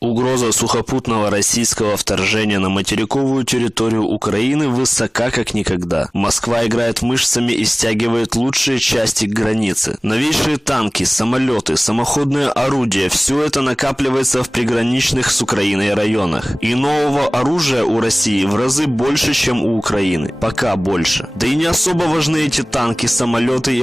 Угроза сухопутного российского вторжения на материковую территорию Украины высока как никогда. Москва играет мышцами и стягивает лучшие части к границе. Новейшие танки, самолеты, самоходные орудия – все это накапливается в приграничных с Украиной районах. И нового оружия у России в разы больше, чем у Украины. Пока больше. Да и не особо важны эти танки, самолеты и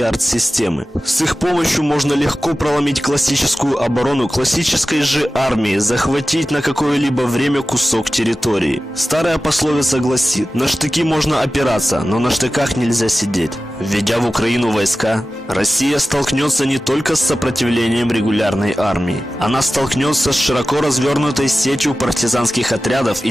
артсистемы. С их помощью можно легко проломить классическую оборону классической же армии, захватить на какое-либо время кусок территории. Старая пословица гласит, на штыки можно опираться, но на штыках нельзя сидеть. Введя в Украину войска, Россия столкнется не только с сопротивлением регулярной армии. Она столкнется с широко развернутой сетью партизанских отрядов и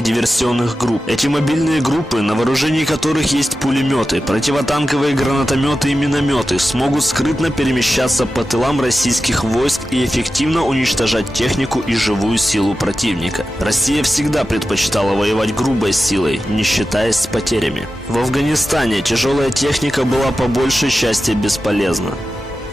диверсионных групп. Эти мобильные группы, на вооружении которых есть пулеметы, противотанковые гранатометы и минометы, смогут скрытно перемещаться по тылам российских войск и эффективно уничтожать технику и живую силу противника. Россия всегда предпочитала воевать грубой силой, не считаясь с потерями. В Афганистане тяжелая техника была по большей части бесполезна.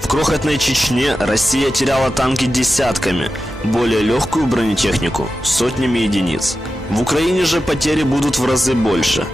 В крохотной Чечне Россия теряла танки десятками, более легкую бронетехнику – сотнями единиц. В Украине же потери будут в разы больше.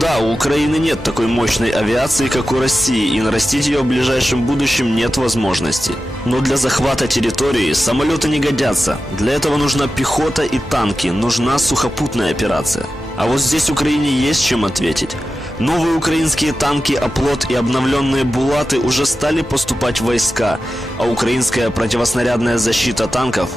Да, у Украины нет такой мощной авиации, как у России, и нарастить ее в ближайшем будущем нет возможности. Но для захвата территории самолеты не годятся. Для этого нужна пехота и танки, нужна сухопутная операция. А вот здесь Украине есть чем ответить. Новые украинские танки «Оплот» и обновленные «Булаты» уже стали поступать в войска, а украинская противоснарядная защита танков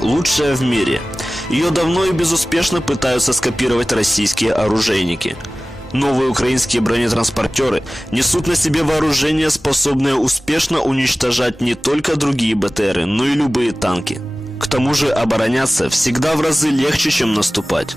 лучшая в мире. Ее давно и безуспешно пытаются скопировать российские оружейники. Новые украинские бронетранспортеры несут на себе вооружение, способное успешно уничтожать не только другие БТРы, но и любые танки. К тому же обороняться всегда в разы легче, чем наступать.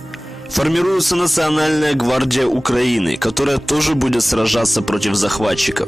Формируется Национальная гвардия Украины, которая тоже будет сражаться против захватчиков.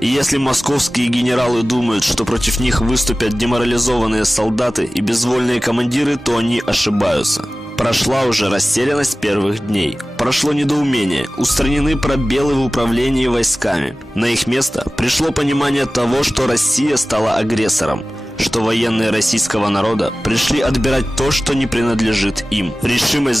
И если московские генералы думают, что против них выступят деморализованные солдаты и безвольные командиры, то они ошибаются. Прошла уже растерянность первых дней. Прошло недоумение, устранены пробелы в управлении войсками. На их место пришло понимание того, что Россия стала агрессором – что военные российского народа пришли отбирать то, что не принадлежит им. Решимость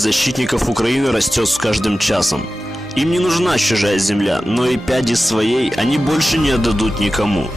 защитников Украины растет с каждым часом. Им не нужна чужая земля, но и пяди своей они больше не отдадут никому.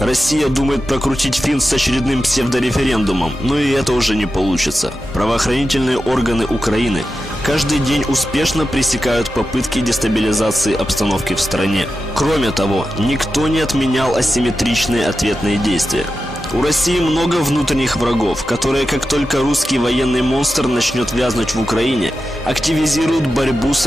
Россия думает прокрутить финт с очередным псевдореферендумом, но и это уже не получится. Правоохранительные органы Украины каждый день успешно пресекают попытки дестабилизации обстановки в стране. Кроме того, никто не отменял асимметричные ответные действия. У России много внутренних врагов, которые, как только русский военный монстр начнет вязнуть в Украине, активизируют борьбу с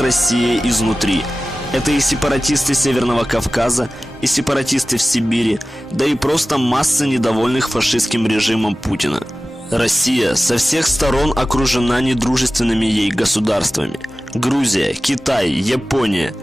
Россией изнутри. Это и сепаратисты Северного Кавказа, и сепаратисты в Сибири, да и просто масса недовольных фашистским режимом Путина. Россия со всех сторон окружена недружественными ей государствами. Грузия, Китай, Япония.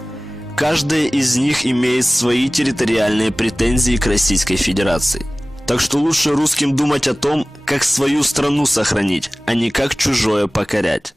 Каждая из них имеет свои территориальные претензии к Российской Федерации. Так что лучше русским думать о том, как свою страну сохранить, а не как чужое покорять.